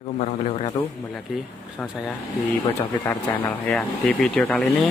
Assalamualaikum warahmatullahi wabarakatuh. Kembali lagi bersama saya di Bocah Pitar Channel. Ya Di video kali ini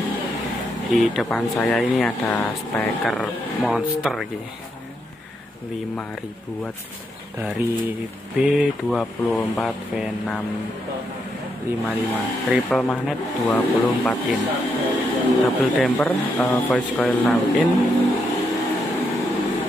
Di depan saya ini ada speaker monster gitu 5000 watt Dari B24 V6 55 Triple magnet 24 in. Double damper uh, Voice coil now in.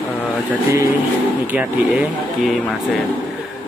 Uh, Jadi Niki ADE Ki masih.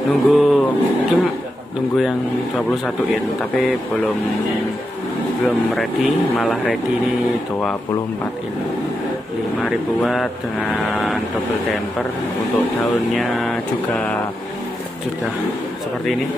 Nunggu mungkin nunggu yang 21 in tapi belum belum ready. Malah ready ini 24 in. 5000 watt dengan double damper. Untuk daunnya juga sudah seperti ini.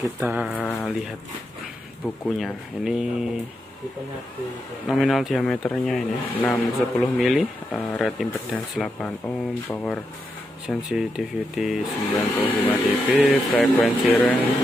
Kita lihat bukunya. Ini nominal diameternya ini 610 mili uh, rate impedance 8 ohm power sensitivity 95 dB frekuensi range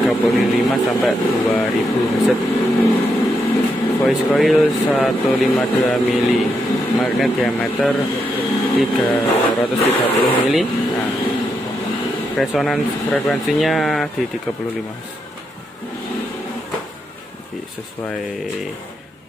35 sampai 2000 Hz. Voice coil 152 mili magnet diameter 330 mili. Nah, resonans frekuensinya di 35 Hz sesuai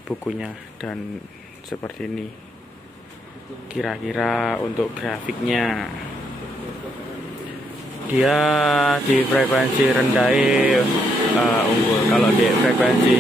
bukunya dan seperti ini. Kira-kira untuk grafiknya. Dia di frekuensi rendah uh, unggul. Kalau di frekuensi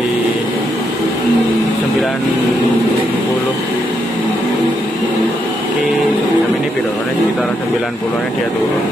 90 jam ini pilotnya sekitar 90 nya dia turun.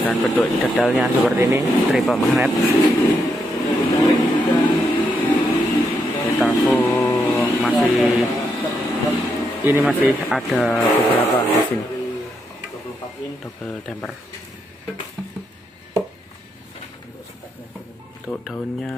Dan bentuk dedalnya seperti ini triple magnet Tafu masih ini masih ada beberapa di sini. Double damper. Untuk daunnya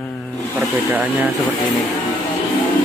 perbedaannya seperti ini.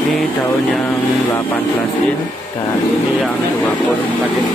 Ini daun yang 18 in dan ini yang 24 in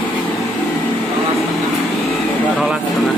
rolas setengah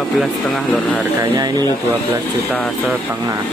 12 setengah lor. Harganya ini 12 juta setengah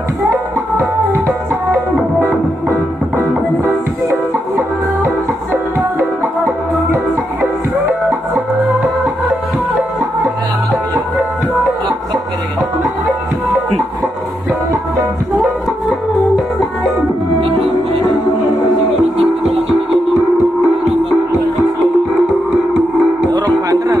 banter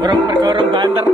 orang mergorong banter.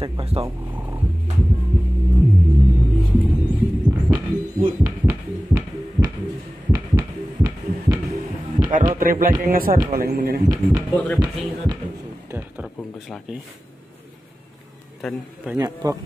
Cek pas tau Karo triplek yang ngesar paling mungkin Oh, triplek yang ngesar. Sudah terbungkus lagi. Dan banyak box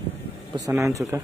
pesanan juga.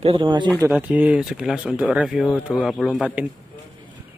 Oke, terima kasih itu tadi sekilas untuk review 24 in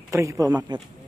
triple magnet.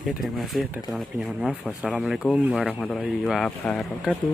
Oke, terima kasih. Lebihnya mohon maaf. Wassalamualaikum warahmatullahi wabarakatuh.